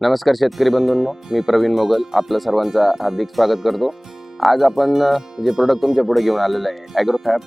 नमस्कार शेतकरी बंधूंनो मी प्रवीण मोगल आपलं सर्वांचं हार्दिक स्वागत करतो. आज आपण जे प्रोडक्ट तुमच्यापुढे घेऊन आलेलं आहे ॲग्रोफॅप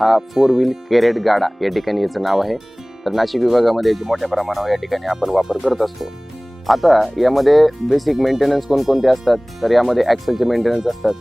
हा फोर व्हील कॅरेट गाडा या ठिकाणी याचं नाव आहे. तर नाशिक विभागामध्ये याची मोठ्या प्रमाणावर या ठिकाणी आपण वापर करत असतो. आता यामध्ये बेसिक मेंटेनन्स कोणकोणते असतात? तर यामध्ये ॲक्सेलचे मेंटेनन्स असतात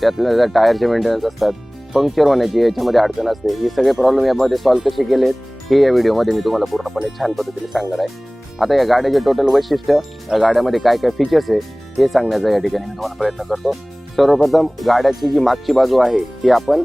त्यातल्या टायरचे मेंटेनन्स असतात पंक्चर होण्याची याच्यामध्ये अडचण असते. हे सगळे प्रॉब्लेम यामध्ये सॉल्व्ह कसे केलेत? हे या व्हिडिओमध्ये मी तुम्हाला पूर्णपणे छान पद्धतीने सांगणार आहे. आता या गाड्याचे टोटल वैशिष्ट्य या गाड्यामध्ये काय काय फीचर्स आहे हे सांगण्याचा या ठिकाणी मी तुम्हाला प्रयत्न करतो. सर्वप्रथम गाड्याची जी मागची बाजू आहे ती आपण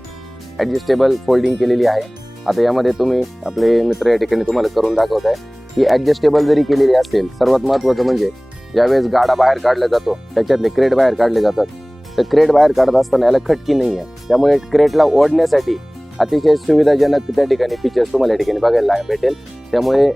ॲडजस्टेबल फोल्डिंग केलेली आहे. आता यामध्ये तुम्ही आपले मित्र या ठिकाणी तुम्हाला करून दाखवत आहे की ॲडजस्टेबल जरी केलेली असेल सर्वात महत्त्वाचं म्हणजे ज्यावेळेस गाडा बाहेर काढला जातो त्याच्यातले क्रेट बाहेर काढले जातात. तर क्रेट बाहेर काढत असताना याला खटकी नाही आहे त्यामुळे क्रेटला ओढण्यासाठी अतिशय सुविधाजनक त्या ठिकाणी फीचर्स तुम्हाला या ठिकाणी बघायला भेटेल. त्यामुळे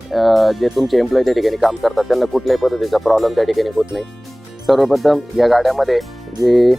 जे तुमचे एम्प्लॉई त्या ठिकाणी काम करतात त्यांना कुठल्याही पद्धतीचा प्रॉब्लेम त्या ठिकाणी होत नाही. सर्वप्रथम या गाड्यामध्ये जे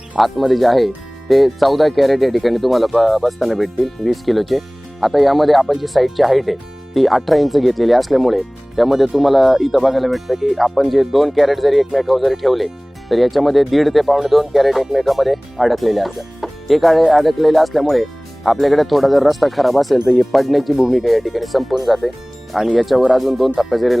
आतमध्ये जे आहे ते चौदा कॅरेट या ठिकाणी तुम्हाला ब- बसताना भेटतील वीस किलोचे. आता यामध्ये आपण जी साईडची हाईट आहे ती अठरा इंच घेतलेली असल्यामुळे त्यामध्ये तुम्हाला इथं बघायला भेटतं की आपण जे दोन कॅरेट जरी एकमेकावर जरी ठेवले तर याच्यामध्ये दीड ते पावणे दोन कॅरेट एकमेकामध्ये अडकलेले असतात. एक अडकलेले असल्यामुळे आपल्याकडे थोडा जर रस्ता खराब असेल तर हे पडण्याची भूमिका या ठिकाणी संपून जाते. आणि याच्यावर अजून दोन थप्प्या जरी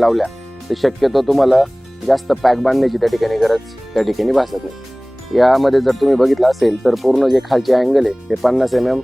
लावल्या तर शक्यतो तुम्हाला जास्त पॅक बांधण्याची त्या ठिकाणी गरज त्या ठिकाणी भासत नाही. यामध्ये जर तुम्ही बघितलं असेल तर पूर्ण जे खालचे अँगल आहे ते पन्नास एम एम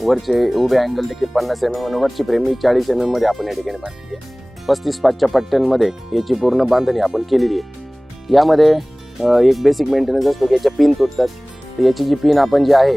वरचे उभे अँगल देखील पन्नास एम एम आणि वरची प्रेमी चाळीस एम एममध्ये आपण या ठिकाणी बांधलेली आहे. पस्तीस पाचच्या पट्ट्यांमध्ये याची पूर्ण बांधणी आपण केलेली आहे. यामध्ये एक बेसिक मेंटेनन्स असतो की याच्या पिन तुटतात. तर याची जी पिन आपण जी आहे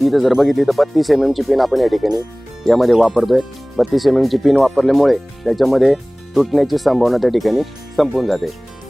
ती तर जर बघितली तर बत्तीस एम एमची पिन आपण या ठिकाणी यामध्ये वापरतोय. बत्तीस एम एमची पिन वापरल्यामुळे त्याच्यामध्ये तुटण्याची संभावना त्या ठिकाणी संपून जाते.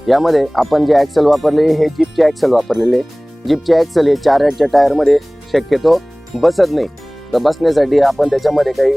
यामध्ये आपण जे ॲक्सल वापरले हे जीपचे ॲक्सल वापरलेले. जीपचे ॲक्सल हे चार ॲटच्या टायरमध्ये शक्यतो बसत नाही. तर बसण्यासाठी आपण त्याच्यामध्ये काही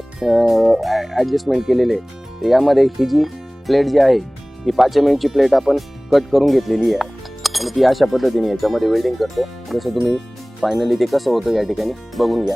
ॲडजस्टमेंट केलेले आहे. यामध्ये ही जी प्लेट जी आहे ही पाच एम ची प्लेट आपण कट करून घेतलेली आहे. आणि ती अशा पद्धतीने याच्यामध्ये वेल्डिंग करतो. जसं तुम्ही फायनली ते कसं होतं या ठिकाणी बघून घ्या.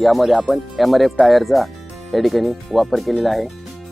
यामध्ये आपण एम आर एफ टायरचा या ठिकाणी वापर केलेला आहे.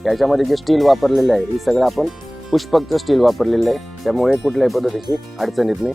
याच्यामध्ये जे स्टील वापरलेलं आहे हे सगळं आपण पुष्पकचं स्टील वापरलेलं आहे. त्यामुळे कुठल्याही पद्धतीची अडचण येत नाही.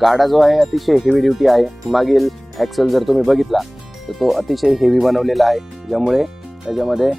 गाडा जो आहे अतिशय हेवी ड्युटी आहे. मागील ॲक्सेल जर तुम्ही बघितला तर तो अतिशय हेवी बनवलेला आहे. ज्यामुळे त्याच्यामध्ये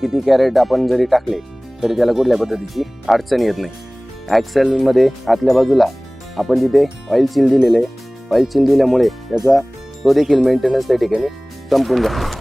किती कॅरेट आपण जरी टाकले तरी त्याला कुठल्या पद्धतीची अडचण येत नाही. ॲक्सेलमध्ये आतल्या बाजूला आपण तिथे ऑइल सील दिलेलं आहे ऑइल दिल्यामुळे त्याचा तो देखील मेंटेनन्स त्या ठिकाणी संपून जातो.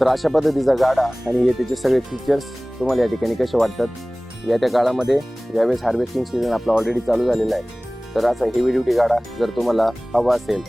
तर अशा पद्धतीचा गाडा आणि हे त्याचे सगळे फीचर्स तुम्हाला या ठिकाणी कसे वाटतात या त्या काळामध्ये ज्यावेळेस हार्वेस्टिंग सीझन आपला ऑलरेडी चालू झालेला आहे. तर असा हेवी ड्युटी गाडा जर तुम्हाला हवा असेल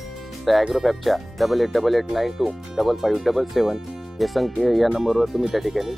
तर ॲग्रोपॅपच्या double eight double eight nine two double five double seven या संख्ये या नंबरवर तुम्ही त्या ठिकाणी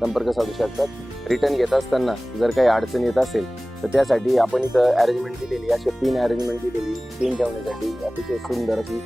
संपर्क साधू शकतात. रिटर्न घेत असताना जर काही अडचण येत असेल तर त्यासाठी आपण इथं अरेंजमेंट दिलेली अशी पिन अरेंजमेंट दिलेली पिन ठेवण्यासाठी अतिशय सुंदर अशी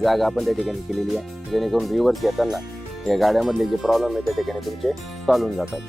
जागा आपण त्या ठिकाणी केलेली आहे. जेणेकरून रिव्हर्स घेताना या गाड्यामधले जे प्रॉब्लेम आहे त्या ठिकाणी तुमचे सॉल्व्ह होऊन जातात.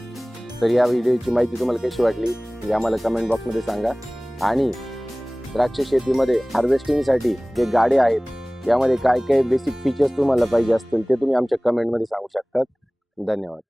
तर या व्हिडिओची माहिती तुम्हाला कशी वाटली हे आम्हाला कमेंट बॉक्समध्ये सांगा. आणि द्राक्ष शेतीमध्ये हार्वेस्टिंगसाठी जे गाडे आहेत यामध्ये काय काय बेसिक फीचर्स तुम्हाला पाहिजे असतील ते तुम्ही आमच्या कमेंटमध्ये सांगू शकतात. धन्यवाद.